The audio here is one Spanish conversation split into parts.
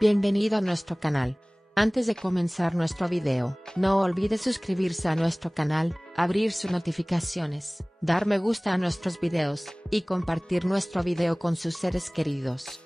Bienvenido a nuestro canal. Antes de comenzar nuestro video, no olvide suscribirse a nuestro canal, abrir sus notificaciones, dar me gusta a nuestros videos, y compartir nuestro video con sus seres queridos.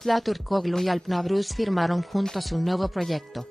Tlaturkoglu y Alpnabrus firmaron juntos un nuevo proyecto.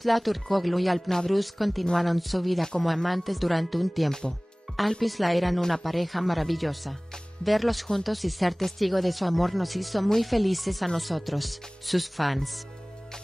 Tlaturkoglu y Alpnabrus continuaron su vida como amantes durante un tiempo. Alpisla eran una pareja maravillosa. Verlos juntos y ser testigo de su amor nos hizo muy felices a nosotros, sus fans.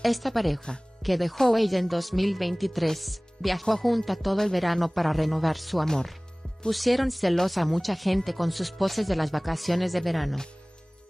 Esta pareja, que dejó ella en 2023, viajó junta todo el verano para renovar su amor. Pusieron celosa a mucha gente con sus poses de las vacaciones de verano.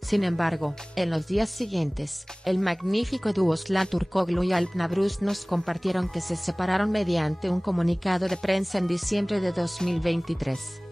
Sin embargo, en los días siguientes, el magnífico dúo Turkoglu y Alpnabrus nos compartieron que se separaron mediante un comunicado de prensa en diciembre de 2023.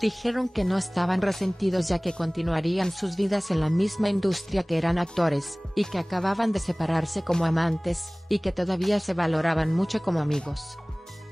Dijeron que no estaban resentidos ya que continuarían sus vidas en la misma industria que eran actores, y que acababan de separarse como amantes, y que todavía se valoraban mucho como amigos.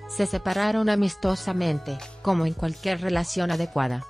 Se separaron amistosamente, como en cualquier relación adecuada.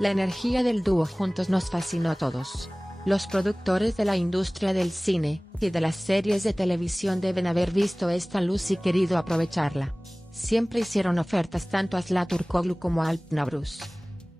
La energía del dúo juntos nos fascinó a todos. Los productores de la industria del cine, y de las series de televisión deben haber visto esta luz y querido aprovecharla. Siempre hicieron ofertas tanto a Slaturkoglu como a Alpnabrus.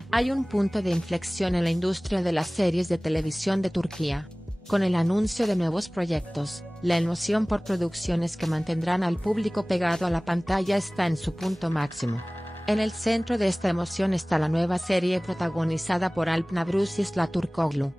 Hay un punto de inflexión en la industria de las series de televisión de Turquía. Con el anuncio de nuevos proyectos, la emoción por producciones que mantendrán al público pegado a la pantalla está en su punto máximo. En el centro de esta emoción está la nueva serie protagonizada por Alp Navruz y Slaturkoglu.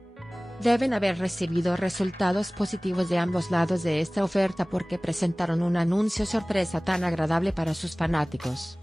Deben haber recibido resultados positivos de ambos lados de esta oferta porque presentaron un anuncio sorpresa tan agradable para sus fanáticos.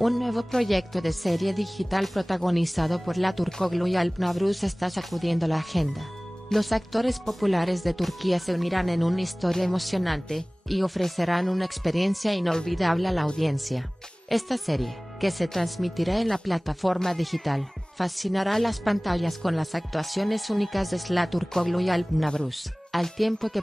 Un nuevo proyecto de serie digital protagonizado por la Turkoglu y Alp Navruz está sacudiendo la agenda. Los actores populares de Turquía se unirán en una historia emocionante, y ofrecerán una experiencia inolvidable a la audiencia. Esta serie, que se transmitirá en la plataforma digital, fascinará las pantallas con las actuaciones únicas de Slaturkoglu y Alp Navruz, al tiempo que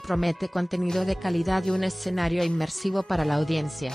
promete contenido de calidad y un escenario inmersivo para la audiencia.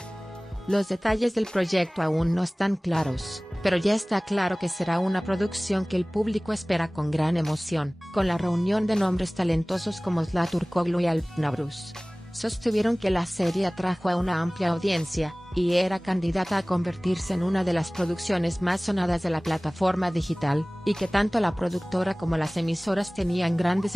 Los detalles del proyecto aún no están claros, pero ya está claro que será una producción que el público espera con gran emoción, con la reunión de nombres talentosos como Slaturkoglu y Alp Navruz sostuvieron que la serie atrajo a una amplia audiencia, y era candidata a convertirse en una de las producciones más sonadas de la plataforma digital, y que tanto la productora como las emisoras tenían grandes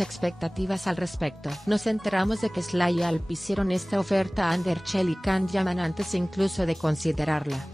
expectativas al respecto. Nos enteramos de que Sly y Alp hicieron esta oferta a Underchell y Can Yaman antes incluso de considerarla.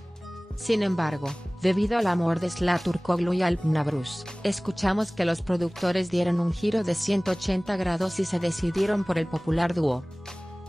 Sin embargo, debido al amor de Slaturkoglu y Alp Navruz, escuchamos que los productores dieron un giro de 180 grados y se decidieron por el popular dúo.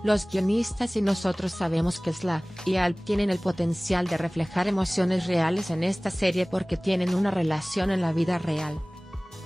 Los guionistas y nosotros sabemos que Sla y Alp tienen el potencial de reflejar emociones reales en esta serie porque tienen una relación en la vida real.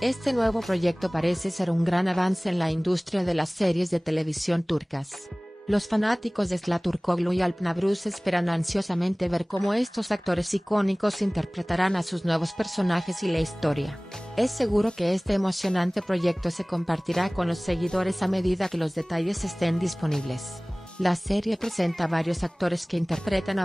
Este nuevo proyecto parece ser un gran avance en la industria de las series de televisión turcas. Los fanáticos de Slaturkoglu y Alpnabrus esperan ansiosamente ver cómo estos actores icónicos interpretarán a sus nuevos personajes y la historia. Es seguro que este emocionante proyecto se compartirá con los seguidores a medida que los detalles estén disponibles. La serie presenta varios actores que interpretan a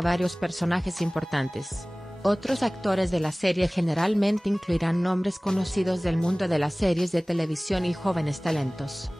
varios personajes importantes. Otros actores de la serie generalmente incluirán nombres conocidos del mundo de las series de televisión y jóvenes talentos.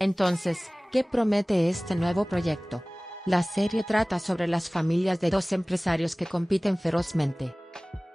Entonces, ¿Qué promete este nuevo proyecto? La serie trata sobre las familias de dos empresarios que compiten ferozmente.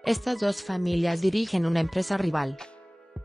Estas dos familias dirigen una empresa rival.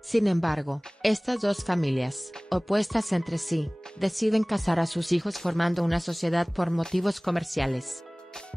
Sin embargo, estas dos familias, opuestas entre sí, deciden casar a sus hijos formando una sociedad por motivos comerciales.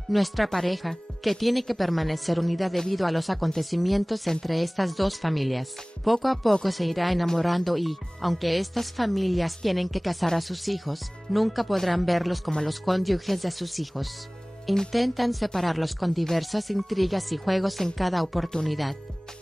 Nuestra pareja, que tiene que permanecer unida debido a los acontecimientos entre estas dos familias, poco a poco se irá enamorando y, aunque estas familias tienen que casar a sus hijos, nunca podrán verlos como los cónyuges de sus hijos. Intentan separarlos con diversas intrigas y juegos en cada oportunidad.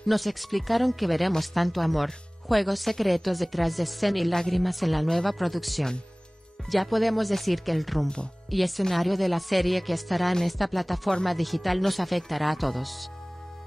Nos explicaron que veremos tanto amor, juegos secretos detrás de escena y lágrimas en la nueva producción. Ya podemos decir que el rumbo y escenario de la serie que estará en esta plataforma digital nos afectará a todos.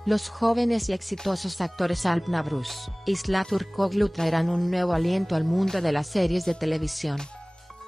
Los jóvenes y exitosos actores Alp Navruz y Slaturkoglu traerán un nuevo aliento al mundo de las series de televisión.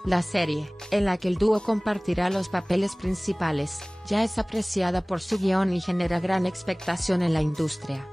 La serie, en la que el dúo compartirá los papeles principales, ya es apreciada por su guion y genera gran expectación en la industria.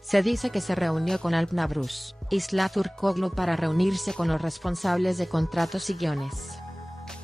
Se dice que se reunió con Alp Navruz y Turkoglu para reunirse con los responsables de contratos y guiones.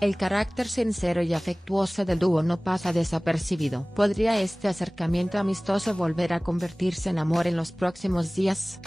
El carácter sincero y afectuoso del dúo no pasa desapercibido. ¿Podría este acercamiento amistoso volver a convertirse en amor en los próximos días?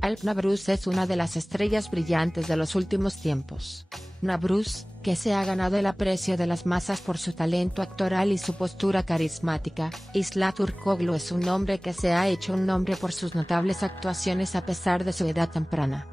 Alp Navruz es una de las estrellas brillantes de los últimos tiempos. Navruz, que se ha ganado el aprecio de las masas por su talento actoral y su postura carismática, Isla Turkoglu es un hombre que se ha hecho un nombre por sus notables actuaciones a pesar de su edad temprana.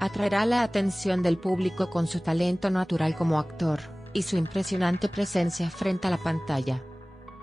Atraerá la atención del público con su talento natural como actor, y su impresionante presencia frente a la pantalla.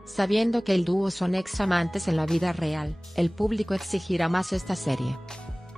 Sabiendo que el dúo son ex amantes en la vida real, el público exigirá más esta serie.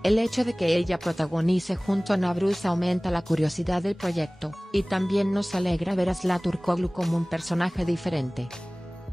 El hecho de que ella protagonice junto a Navruz aumenta la curiosidad del proyecto, y también nos alegra ver a Slaturkoglu como un personaje diferente.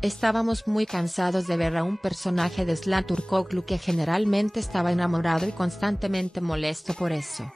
Estábamos muy cansados de ver a un personaje de Slaturkoglu que generalmente estaba enamorado y constantemente molesto por eso.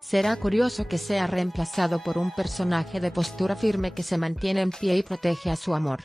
Será curioso que sea reemplazado por un personaje de postura firme que se mantiene en pie y protege a su amor.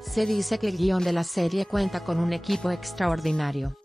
Se dice que el guion de la serie cuenta con un equipo extraordinario.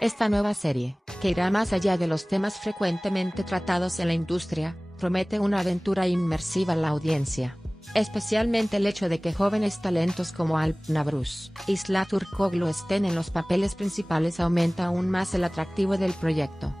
Esta nueva serie, que irá más allá de los temas frecuentemente tratados en la industria, promete una aventura inmersiva a la audiencia. Especialmente el hecho de que jóvenes talentos como Alp Navruz y Slaturkoglu estén en los papeles principales aumenta aún más el atractivo del proyecto.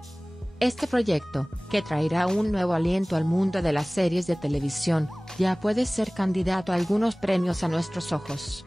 Este proyecto, que traerá un nuevo aliento al mundo de las series de televisión, ya puede ser candidato a algunos premios a nuestros ojos.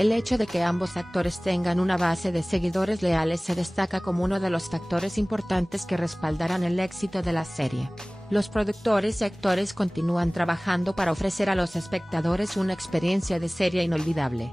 El hecho de que ambos actores tengan una base de seguidores leales se destaca como uno de los factores importantes que respaldarán el éxito de la serie. Los productores y actores continúan trabajando para ofrecer a los espectadores una experiencia de serie inolvidable.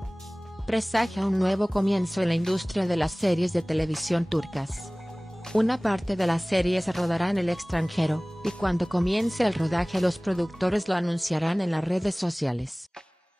Presagia un nuevo comienzo en la industria de las series de televisión turcas. Una parte de la serie se rodará en el extranjero, y cuando comience el rodaje los productores lo anunciarán en las redes sociales.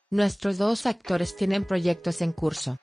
Nuestros dos actores tienen proyectos en curso.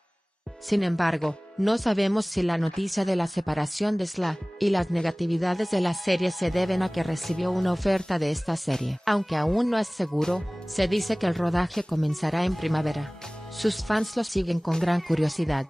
Sin embargo, no sabemos si la noticia de la separación de Sla y las negatividades de la serie se deben a que recibió una oferta de esta serie. Aunque aún no es seguro, se dice que el rodaje comenzará en primavera. Sus fans lo siguen con gran curiosidad.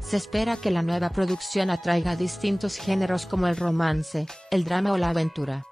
Se espera que la nueva producción atraiga distintos géneros como el romance, el drama o la aventura.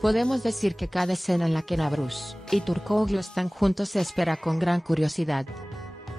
Podemos decir que cada escena en la que Navruz y Turkoglu están juntos se espera con gran curiosidad.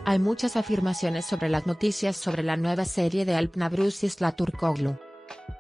Hay muchas afirmaciones sobre las noticias sobre la nueva serie de Alp Navruz y Turkoglu.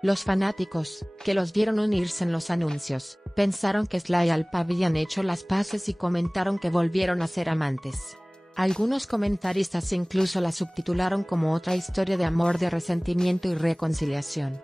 Los fanáticos, que los vieron unirse en los anuncios, pensaron que Sly y Alp habían hecho las paces y comentaron que volvieron a ser amantes. Algunos comentaristas incluso la subtitularon como otra historia de amor de resentimiento y reconciliación.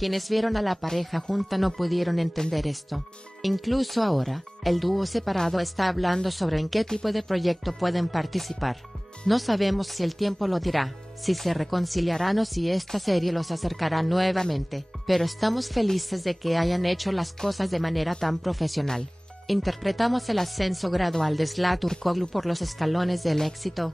Quienes vieron a la pareja junta no pudieron entender esto. Incluso ahora, el dúo separado está hablando sobre en qué tipo de proyecto pueden participar. No sabemos si el tiempo lo dirá, si se reconciliarán o si esta serie los acercará nuevamente, pero estamos felices de que hayan hecho las cosas de manera tan profesional. Interpretamos el ascenso gradual de Slaturkoglu por los escalones del éxito,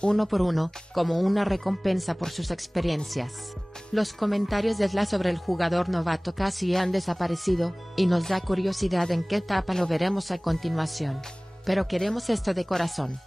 uno por uno, como una recompensa por sus experiencias. Los comentarios de Sla sobre el jugador novato casi han desaparecido, y nos da curiosidad en qué etapa lo veremos a continuación. Pero queremos esto de corazón.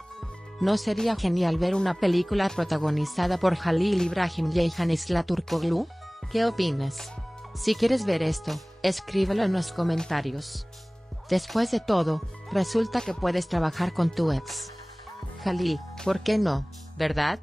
¿No sería genial ver una película protagonizada por Jalil Ibrahim y Slaturkoglu? ¿Qué opinas? Si quieres ver esto, escríbelo en los comentarios. Después de todo, resulta que puedes trabajar con tu ex. Jalí, ¿por qué no, verdad?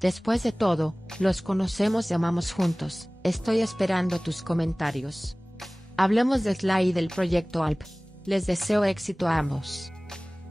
Después de todo, los conocemos y amamos juntos, estoy esperando tus comentarios. Hablemos de Sly y del proyecto Alp. Les deseo éxito a ambos.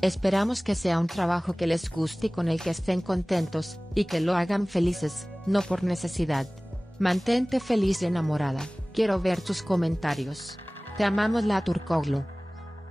Esperamos que sea un trabajo que les guste y con el que estén contentos, y que lo hagan felices, no por necesidad. Mantente feliz y enamorada, quiero ver tus comentarios. Te amamos la Turcoglu.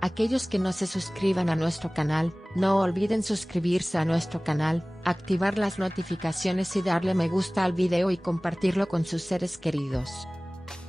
Aquellos que no se suscriban a nuestro canal, no olviden suscribirse a nuestro canal, activar las notificaciones y darle me gusta al video y compartirlo con sus seres queridos.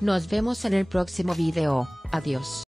Nos vemos en el próximo video, adiós.